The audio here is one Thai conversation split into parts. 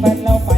แฟนเราไป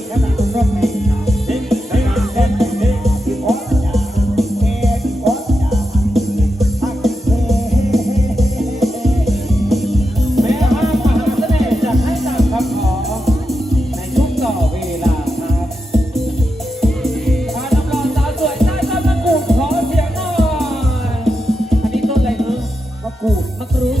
มะกรูด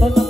ต้นมะ